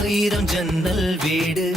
ஆயிரம் ஜன்னல் வீடு.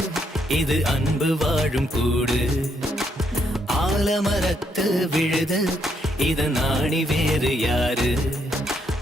இது அன்பு வாழும் கூடு. ஆலமரத்து விழுது. இது நாணி வேறு யாரு?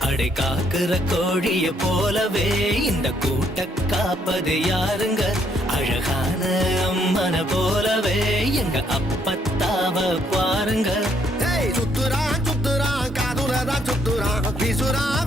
அடை காக்குற கோழிய போலவே இந்த கூட்ட காப்பது யாருங்க? அழகான அம்மன போலவே எங்க அப்பத்தாவ பாருங்க. ஏய் சுத்துறான் சுத்துறான் காதுலதான் சுத்துறான். வீசுறான்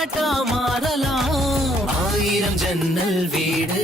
படிக்கட்டா மாறலாம். ஆயிரம் ஜன்னல் வீடு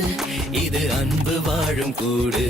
இது அன்பு வாழும் கூடு.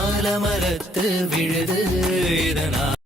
ஆலமரத்து விழுது இதனால்